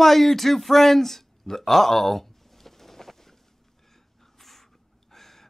my YouTube friends. Uh-oh.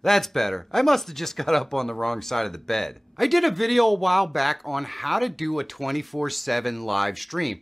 That's better. I must have just got up on the wrong side of the bed. I did a video a while back on how to do a 24-7 live stream.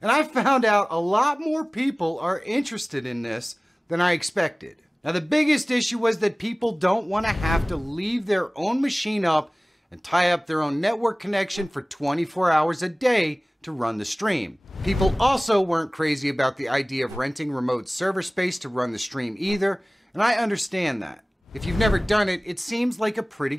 And I found out a lot more people are interested in this than I expected. Now the biggest issue was that people don't want to have to leave their own machine up and tie up their own network connection for 24 hours a day to run the stream. People also weren't crazy about the idea of renting remote server space to run the stream either, and I understand that. If you've never done it, it seems like a pretty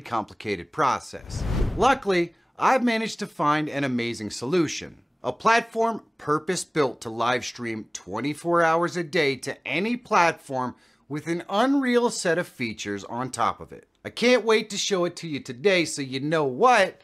complicated process. Luckily, I've managed to find an amazing solution. A platform purpose built to live stream 24 hours a day to any platform with an unreal set of features on top of it. I can't wait to show it to you today so you know what.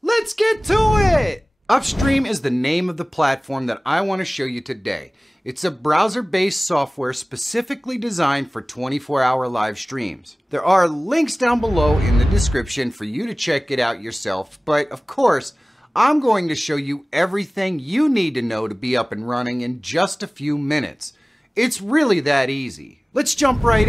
Let's get to it! Upstream is the name of the platform that I want to show you today. It's a browser-based software specifically designed for 24-hour live streams. There are links down below in the description for you to check it out yourself, but of course, I'm going to show you everything you need to know to be up and running in just a few minutes. It's really that easy. Let's jump right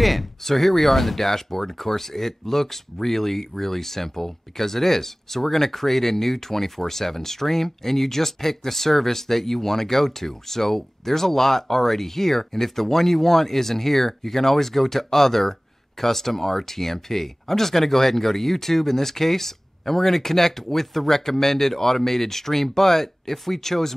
in. So here we are in the dashboard. Of course, it looks really, really simple because it is. So we're going to create a new 24-7 stream and you just pick the service that you want to go to. So there's a lot already here. And if the one you want isn't here, you can always go to other custom RTMP. I'm just going to go ahead and go to YouTube in this case and we're going to connect with the recommended automated stream. But if we chose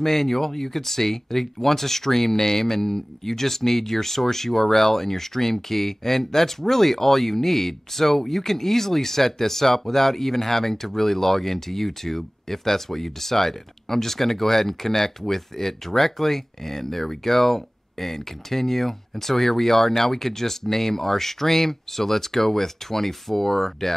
manual, you could see that it wants a stream name and you just need your source URL and your stream key. And that's really all you need. So you can easily set this up without even having to really log into YouTube if that's what you decided. I'm just going to go ahead and connect with it directly. And there we go and continue. And so here we are. Now we could just name our stream. So let's go with 24-7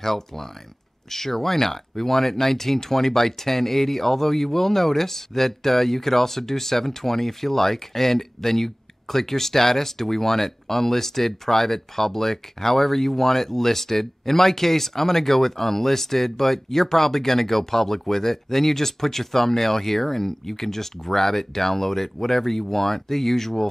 helpline. Sure, why not? We want it 1920 by 1080, although you will notice that uh, you could also do 720 if you like. And then you click your status. Do we want it unlisted, private, public, however you want it listed? In my case, I'm going to go with unlisted, but you're probably going to go public with it. Then you just put your thumbnail here and you can just grab it, download it, whatever you want, the usual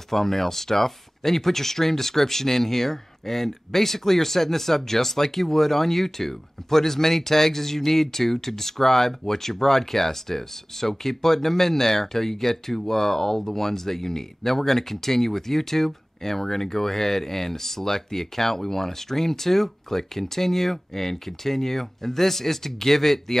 thumbnail stuff. Then you put your stream description in here. And basically, you're setting this up just like you would on YouTube. And put as many tags as you need to to describe what your broadcast is. So keep putting them in there until you get to uh, all the ones that you need. Then we're going to continue with YouTube. And we're going to go ahead and select the account we want to stream to. Click continue and continue. And this is to give it the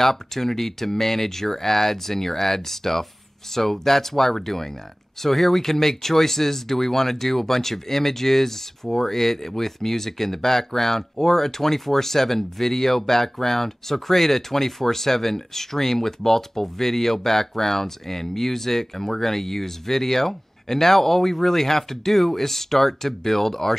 opportunity to manage your ads and your ad stuff. So that's why we're doing that. So here we can make choices. Do we want to do a bunch of images for it with music in the background or a 24-7 video background? So create a 24-7 stream with multiple video backgrounds and music and we're going to use video. And now all we really have to do is start to build our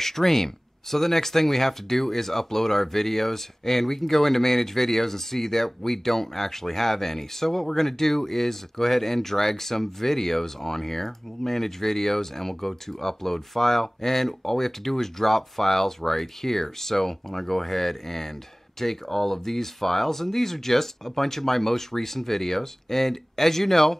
stream. So the next thing we have to do is upload our videos and we can go into manage videos and see that we don't actually have any. So what we're going to do is go ahead and drag some videos on here. We'll manage videos and we'll go to upload file and all we have to do is drop files right here. So I'm going to go ahead and take all of these files and these are just a bunch of my most recent videos. And as you know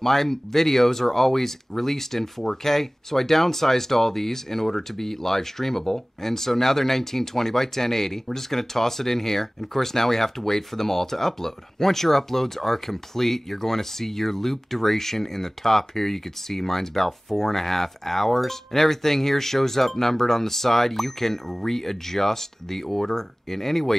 my videos are always released in 4k so I downsized all these in order to be live streamable. And so now they're 1920 by 1080 we're just going to toss it in here and of course now we have to wait for them all to upload. Once your uploads are complete you're going to see your loop duration in the top here. You can see mine's about four and a half hours. And everything here shows up numbered on the side. You can readjust the order in any way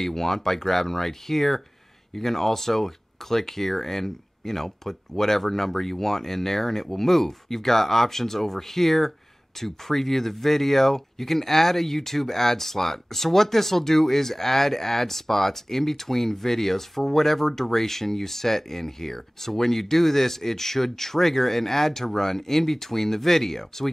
you want by grabbing right here. You can also click here and, you know, put whatever number you want in there and it will move. You've got options over here to preview the video. You can add a YouTube ad slot. So what this will do is add ad spots in between videos for whatever duration you set in here. So when you do this, it should trigger an ad to run in between the video. So we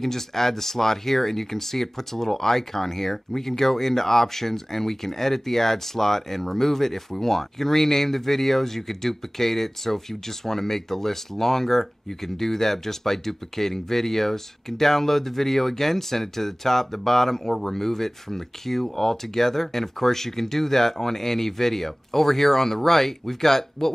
can just add the slot here and you can see it puts a little icon here. We can go into options and we can edit the ad slot and remove it if we want. You can rename the videos, you could duplicate it. So if you just want to make the list longer, you can do that just by duplicating videos. You can download the video video again, send it to the top, the bottom, or remove it from the queue altogether. And of course, you can do that on any video. Over here on the right, we've got what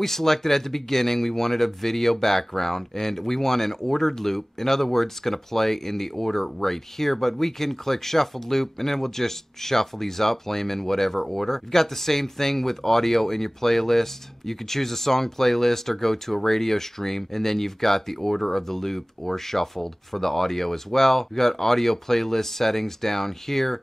we selected at the beginning. We wanted a video background and we want an ordered loop. In other words, it's going to play in the order right here, but we can click shuffled loop and then we'll just shuffle these up, play them in whatever order. You've got the same thing with audio in your playlist. You can choose a song playlist or go to a radio stream, and then you've got the order of the loop or shuffled for the audio as well. You've got audio playlist settings down here,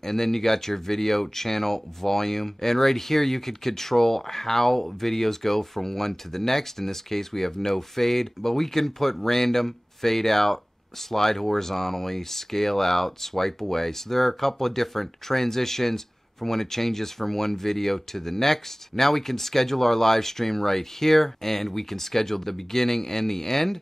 and then you got your video channel volume. And right here, you can control how videos go from one to the next. In this case, we have no fade, but we can put random, fade out, slide horizontally, scale out, swipe away. So there are a couple of different transitions from when it changes from one video to the next. Now we can schedule our live stream right here and we can schedule the beginning and the end.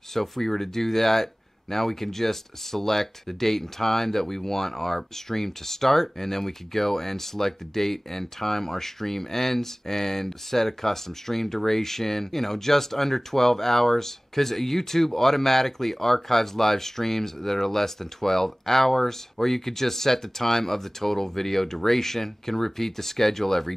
So if we were to do that, now we can just select the date and time that we want our stream to start and then we could go and select the date and time our stream ends and set a custom stream duration, you know, just under 12 hours because YouTube automatically archives live streams that are less than 12 hours or you could just set the time of the total video duration. You can repeat the schedule every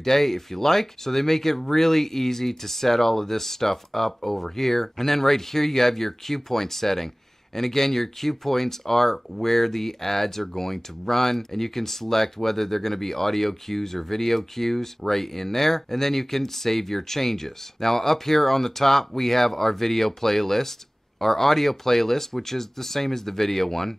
day if you like. So they make it really easy to set all of this stuff up over here. And then right here you have your cue point setting. And again, your cue points are where the ads are going to run. And you can select whether they're going to be audio cues or video cues right in there. And then you can save your changes. Now up here on the top, we have our video playlist our audio playlist, which is the same as the video one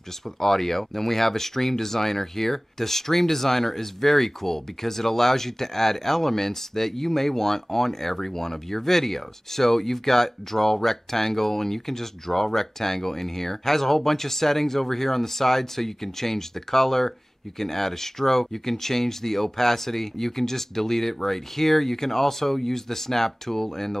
just with audio. Then we have a stream designer here. The stream designer is very cool because it allows you to add elements that you may want on every one of your videos. So you've got draw rectangle and you can just draw rectangle in here. Has a whole bunch of settings over here on the side so you can change the color you can add a stroke. You can change the opacity. You can just delete it right here. You can also use the snap tool and the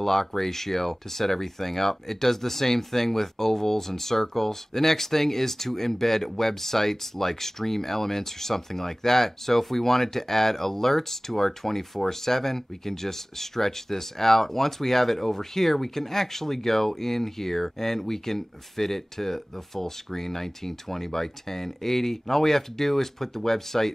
lock ratio to set everything up. It does the same thing with ovals and circles. The next thing is to embed websites like Stream Elements or something like that. So if we wanted to add alerts to our 24-7, we can just stretch this out. Once we have it over here, we can actually go in here and we can fit it to the full screen 1920 by 1080. And all we have to do is put the website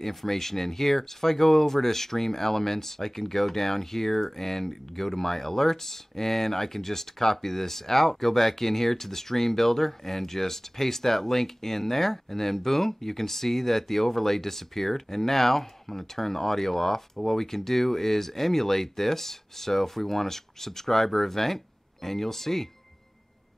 information in here. So if I go over to Stream Elements, I can go down here and go to my alerts and I can just copy this out, go back in here to the Stream Builder and just paste that link in there. And then boom, you can see that the overlay disappeared. And now I'm going to turn the audio off. But what we can do is emulate this. So if we want a subscriber event, and you'll see,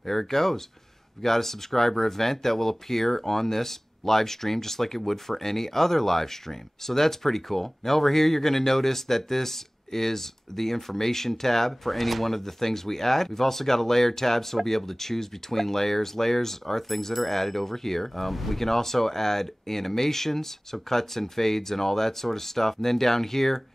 there it goes. We've got a subscriber event that will appear on this live stream just like it would for any other live stream. So that's pretty cool. Now over here you're going to notice that this is the information tab for any one of the things we add. We've also got a layer tab so we'll be able to choose between layers. Layers are things that are added over here. Um, we can also add animations, so cuts and fades and all that sort of stuff. And then down here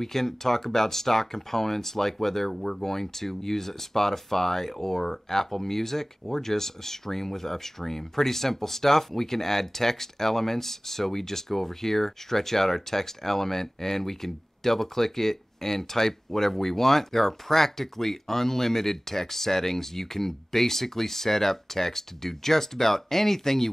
we can talk about stock components like whether we're going to use Spotify or Apple Music or just stream with Upstream. Pretty simple stuff. We can add text elements. So we just go over here, stretch out our text element, and we can double click it and type whatever we want. There are practically unlimited text settings. You can basically set up text to do just about anything you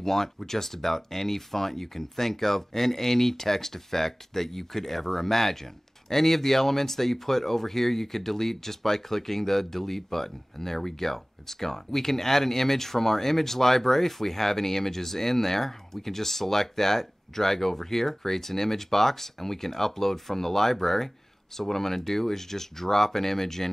want with just about any font you can think of and any text effect that you could ever imagine. Any of the elements that you put over here, you could delete just by clicking the delete button. And there we go, it's gone. We can add an image from our image library if we have any images in there. We can just select that, drag over here, creates an image box, and we can upload from the library. So what I'm going to do is just drop an image in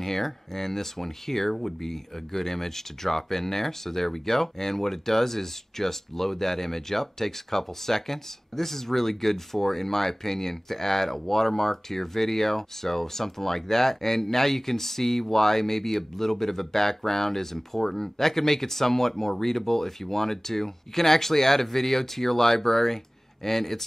here and this one here would be a good image to drop in there. So there we go. And what it does is just load that image up. Takes a couple seconds. This is really good for, in my opinion, to add a watermark to your video. So something like that. And now you can see why maybe a little bit of a background is important. That could make it somewhat more readable if you wanted to. You can actually add a video to your library and it's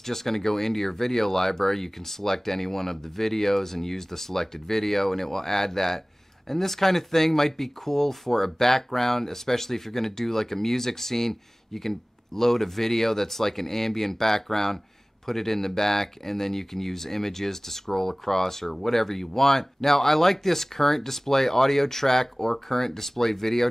just going to go into your video library. You can select any one of the videos and use the selected video and it will add that. And this kind of thing might be cool for a background, especially if you're going to do like a music scene. You can load a video that's like an ambient background put it in the back, and then you can use images to scroll across or whatever you want. Now, I like this current display audio track or current display video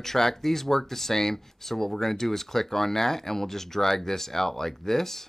track. These work the same. So what we're going to do is click on that and we'll just drag this out like this.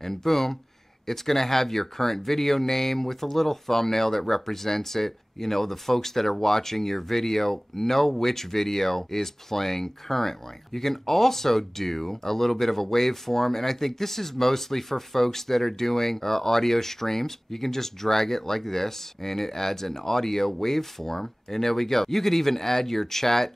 And boom, it's going to have your current video name with a little thumbnail that represents it you know, the folks that are watching your video know which video is playing currently. You can also do a little bit of a waveform, and I think this is mostly for folks that are doing uh, audio streams. You can just drag it like this, and it adds an audio waveform, and there we go. You could even add your chat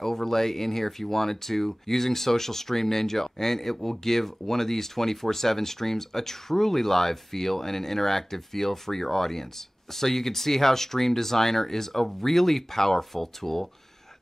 overlay in here if you wanted to using Social Stream Ninja, and it will give one of these 24-7 streams a truly live feel and an interactive feel for your audience so you can see how Stream Designer is a really powerful tool.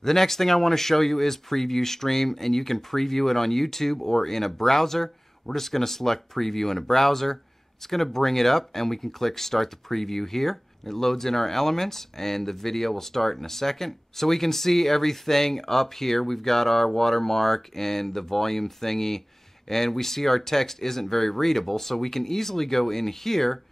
The next thing I want to show you is Preview Stream, and you can preview it on YouTube or in a browser. We're just going to select Preview in a browser. It's going to bring it up, and we can click Start the Preview here. It loads in our elements, and the video will start in a second. So we can see everything up here. We've got our watermark and the volume thingy, and we see our text isn't very readable, so we can easily go in here,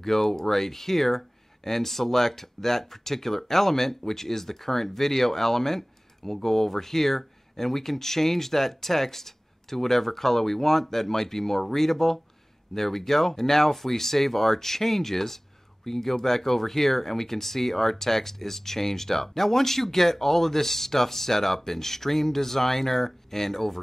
go right here, and select that particular element, which is the current video element. We'll go over here and we can change that text to whatever color we want that might be more readable. There we go. And now if we save our changes, we can go back over here and we can see our text is changed up. Now once you get all of this stuff set up in Stream Designer and over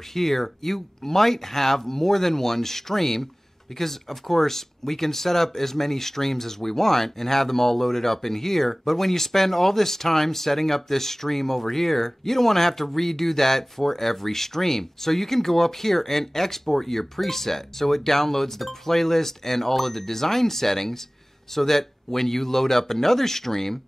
here, you might have more than one stream because of course we can set up as many streams as we want and have them all loaded up in here. But when you spend all this time setting up this stream over here, you don't want to have to redo that for every stream. So you can go up here and export your preset. So it downloads the playlist and all of the design settings so that when you load up another stream,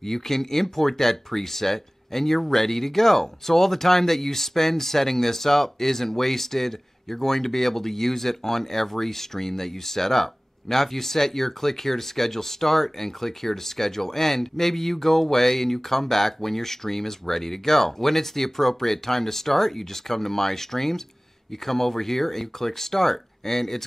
you can import that preset and you're ready to go. So all the time that you spend setting this up isn't wasted you're going to be able to use it on every stream that you set up. Now, if you set your click here to schedule start and click here to schedule end, maybe you go away and you come back when your stream is ready to go. When it's the appropriate time to start, you just come to My Streams, you come over here and you click start. And it's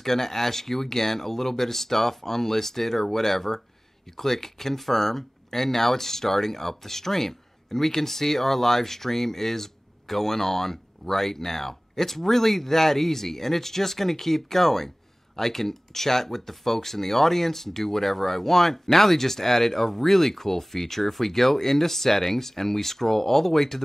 going to ask you again a little bit of stuff, unlisted or whatever. You click confirm, and now it's starting up the stream. And we can see our live stream is going on right now. It's really that easy, and it's just going to keep going. I can chat with the folks in the audience and do whatever I want. Now they just added a really cool feature. If we go into settings and we scroll all the way to the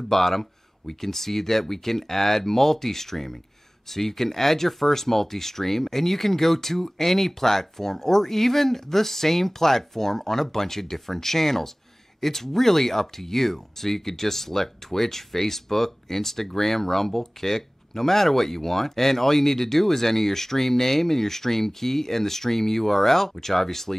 bottom, we can see that we can add multi-streaming. So you can add your first multi-stream and you can go to any platform or even the same platform on a bunch of different channels. It's really up to you. So you could just select Twitch, Facebook, Instagram, Rumble, Kick, no matter what you want. And all you need to do is enter your stream name and your stream key and the stream URL, which obviously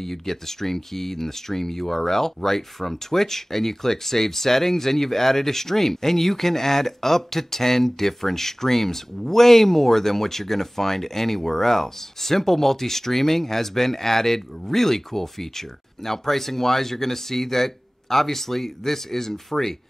you'd get the stream key and the stream URL right from Twitch. And you click Save Settings and you've added a stream. And you can add up to 10 different streams, way more than what you're going to find anywhere else. Simple multi-streaming has been added, really cool feature. Now pricing wise, you're going to see that obviously this isn't free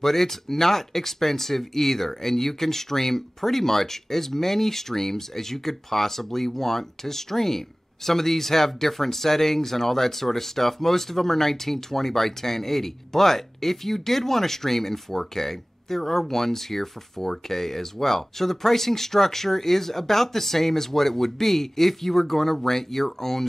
but it's not expensive either, and you can stream pretty much as many streams as you could possibly want to stream. Some of these have different settings and all that sort of stuff. Most of them are 1920 by 1080. But if you did want to stream in 4K, there are ones here for 4K as well. So the pricing structure is about the same as what it would be if you were going to rent your own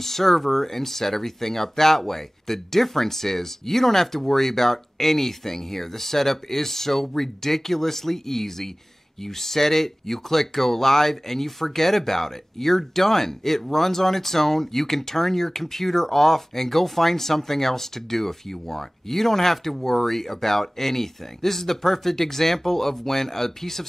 server and set everything up that way. The difference is you don't have to worry about anything here. The setup is so ridiculously easy you set it, you click go live, and you forget about it. You're done. It runs on its own. You can turn your computer off and go find something else to do if you want. You don't have to worry about anything. This is the perfect example of when a piece of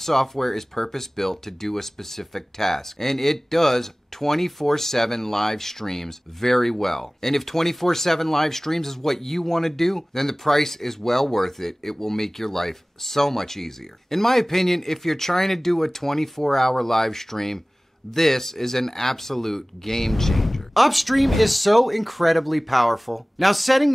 software is purpose built to do a specific task. And it does 24 7 live streams very well. And if 24 7 live streams is what you want to do, then the price is well worth it. It will make your life so much easier. In my opinion, if you're trying to do a 24 hour live stream, this is an absolute game changer. Upstream is so incredibly powerful. Now setting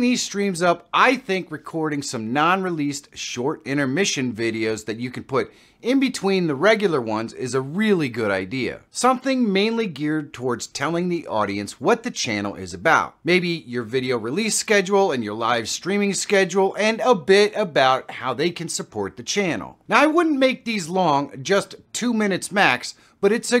these streams up, I think recording some non-released short intermission videos that you can put in between the regular ones is a really good idea. Something mainly geared towards telling the audience what the channel is about. Maybe your video release schedule and your live streaming schedule and a bit about how they can support the channel. Now I wouldn't make these long, just two minutes max, but it's a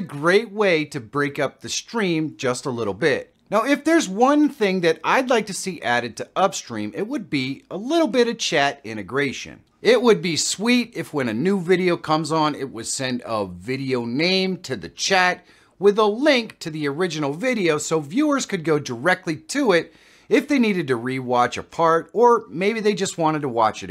great way to break up the stream just a little bit. Now, if there's one thing that I'd like to see added to Upstream, it would be a little bit of chat integration. It would be sweet if when a new video comes on, it would send a video name to the chat with a link to the original video so viewers could go directly to it if they needed to rewatch a part or maybe they just wanted to watch it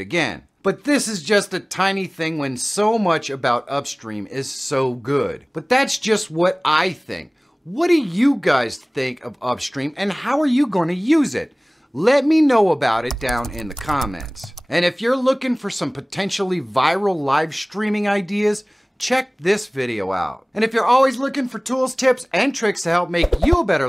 again. But this is just a tiny thing when so much about Upstream is so good. But that's just what I think. What do you guys think of Upstream and how are you going to use it? Let me know about it down in the comments. And if you're looking for some potentially viral live streaming ideas, check this video out. And if you're always looking for tools, tips, and tricks to help make you a better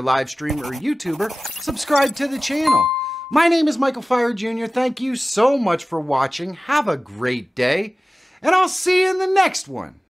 live streamer or YouTuber, subscribe to the channel. My name is Michael Feyrer Jr. Thank you so much for watching. Have a great day, and I'll see you in the next one.